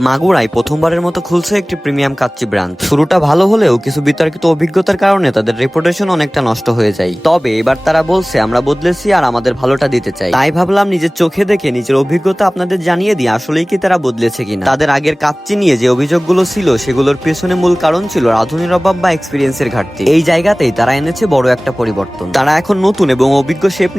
মাগুরায় প্রথমবারের মতো খুলছে একটি প্রিমিয়াম কাচ্চি ব্রাঞ্চ শুরুটা ভালো হলেও কিছু বিতর্কিত অভিজ্ঞতার কারণে তাদের রেপুটেশন অনেকটা নষ্ট হয়ে যায়। তবে এবার তারা বলছে, আমরা বদলেছি আর আমাদের ভালোটা দিতে চাই। তাই ভাবলাম নিজের চোখে দেখে নিজের অভিজ্ঞতা আপনাদের জানিয়ে দিই, আসলেই কি তারা বদলেছে কিনা। তাদের আগের কাচ্চি নিয়ে যে অভিযোগগুলো ছিল, সেগুলোর পেছনে মূল কারণ ছিল রাধুনির অভাব বা এক্সপিরিয়েন্সের ঘাটতি। এই জায়গাতেই তারা এনেছে বড় একটা পরিবর্তন। তারা এখন নতুন এবং অভিজ্ঞ শেফ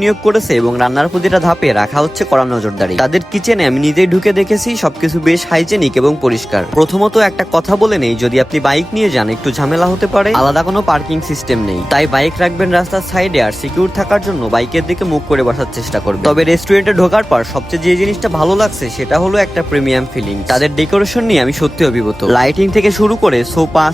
নিয়োগ করেছে এবং রান্নার প্রতিটা ধাপে রাখা হচ্ছে কড়া নজরদারি। তাদের কিচেনে আমি নিজেই ঢুকে দেখেছি, সবকিছু বেশ হাইজেনিক এবং পরিষ্কার। প্রথমত একটা কথা বলে নেই, যদি আপনি বাইক নিয়ে যান, একটু ঝামেলা হতে পারে। আলাদা কোনো পার্কিং সিস্টেম নেই। তাই বাইক রাখবেন রাস্তার সাইডে আর সিকিউর থাকার জন্য বাইকের দিকে মুখ করে বসার চেষ্টা করবেন। তবে রেস্টুরেন্টে ঢোকার পর সবচেয়ে যে জিনিসটা ভালো লাগছে, সেটা হলো একটা প্রিমিয়াম ফিলিং। তাদের ডেকোরেশন নিয়ে আমি সত্যি অভিভূত। লাইটিং থেকে শুরু করে সোফা,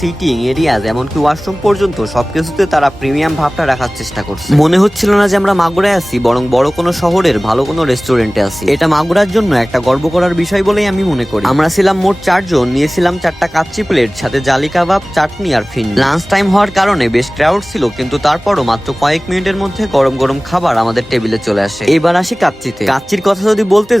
সিটিং এরিয়াজ এমনকি ওয়াশরুম পর্যন্ত সবকিছুতে তারা প্রিমিয়াম ভাবটা রাখার চেষ্টা করছে। মনে হচ্ছিল না যে আমরা মাগুরায় আছি, বরং বড় কোনো শহরের ভালো কোনো রেস্টুরেন্টে আছি। এটা মাগুরার জন্য একটা গর্ব করার বিষয় বলেই আমি মনে করি। আমরা ছিলাম মোট চারজন, নিয়েছিলাম চারটা কাচ্চি প্লেট, সাথে জালি কাবাব, চাটনি আর ফিন। লাঞ্চ টাইম হওয়ার কারণে বেশ ক্রাউড ছিল, কিন্তু তারপরও মাত্র কয়েক মিনিটের মধ্যে গরম গরম খাবার আমাদের টেবিলে চলে আসে। এবার আসি কাচ্চিতে। কাচ্চির কথা যদি বলতে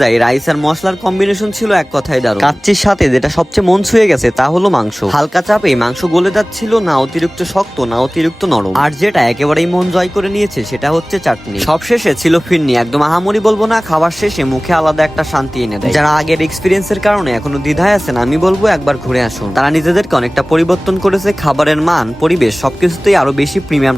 যাই রাইস আর মশলার কম্বিনেশন ছিল এক কথায় দারুণ। কাচ্চির সাথে যেটা সবচেয়ে মন ছুঁয়ে গেছে, তা হলো মাংস। হালকা চাপে মাংস গলে যাচ্ছিল, না অতিরিক্ত শক্ত, না অতিরিক্ত নরম। আর যেটা একেবারেই মন জয় করে নিয়েছে, সেটা হচ্ছে চাটনি। সবশেষে ছিল ফিরনি। একদম আহামরি বলব না, খাবার শেষে মুখে আলাদা একটা শান্তি এনে দেয়। যারা আগের এক্সপিরিয়েন্সের কারণে এখনও দ্বিধায় আছেন আমি বলব একবার ঘুরে আসুন। তারা নিজেদেরকে অনেকটা পরিবর্তন করেছে, খাবারের মান, পরিবেশ, সবকিছুতেই আরও বেশি প্রিমিয়াম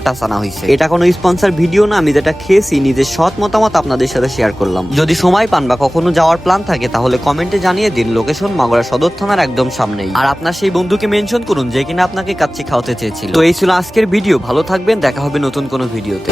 টাচ আনা হয়েছে। এটা কোনো স্পন্সর ভিডিও না, আমি যেটা খেয়েছি, নিজের সৎ মতামত আপনাদের সাথে শেয়ার করলাম। যদি সময় পান বা কখনো যাওয়ার প্ল্যান থাকে, তাহলে কমেন্টে জানিয়ে দিন, লোকেশন মাগুরা সদর থানার একদম সামনেই। আর আপনার সেই বন্ধুকে মেনশন করুন, যে কিনা আপনাকে কাচ্চি খাওয়াতে চেয়েছিল। তো এই ছিল আজকের ভিডিও, ভালো থাকবেন, দেখা হবে নতুন কোনো ভিডিওতে।